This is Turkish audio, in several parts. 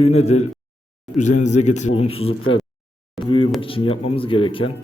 Büyü nedir? Üzerinize getiren olumsuzluklar. Büyü için yapmamız gereken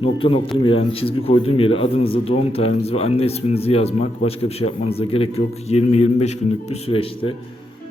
nokta nokta yani çizgi koyduğum yere adınızı, doğum tarihinizi ve anne isminizi yazmak. Başka bir şey yapmanıza gerek yok. 20-25 günlük bir süreçte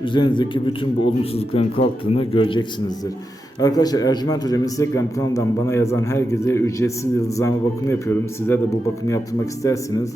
üzerinizdeki bütün bu olumsuzlukların kalktığını göreceksinizdir. Arkadaşlar Ercüment Hocam Instagram kanalından bana yazan herkese ücretsiz yıldızlama bakımı yapıyorum. Sizler de bu bakımı yaptırmak isterseniz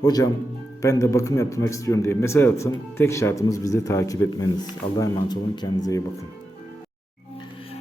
hocam ben de bakım yaptırmak istiyorum diye mesaj atın. Tek şartımız bizi takip etmeniz. Allah'a emanet olun. Kendinize iyi bakın.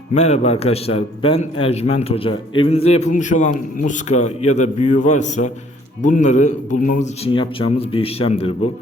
Merhaba arkadaşlar. Ben Ercüment Hoca. Evinize yapılmış olan muska ya da büyü varsa bunları bulmamız için yapacağımız bir işlemdir bu.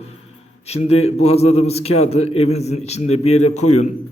Şimdi bu hazırladığımız kağıdı evinizin içinde bir yere koyun.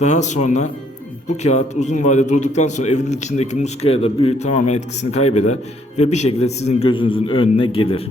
Daha sonra bu kağıt uzun vade durduktan sonra evin içindeki muska ya da büyü tamamen etkisini kaybeder ve bir şekilde sizin gözünüzün önüne gelir.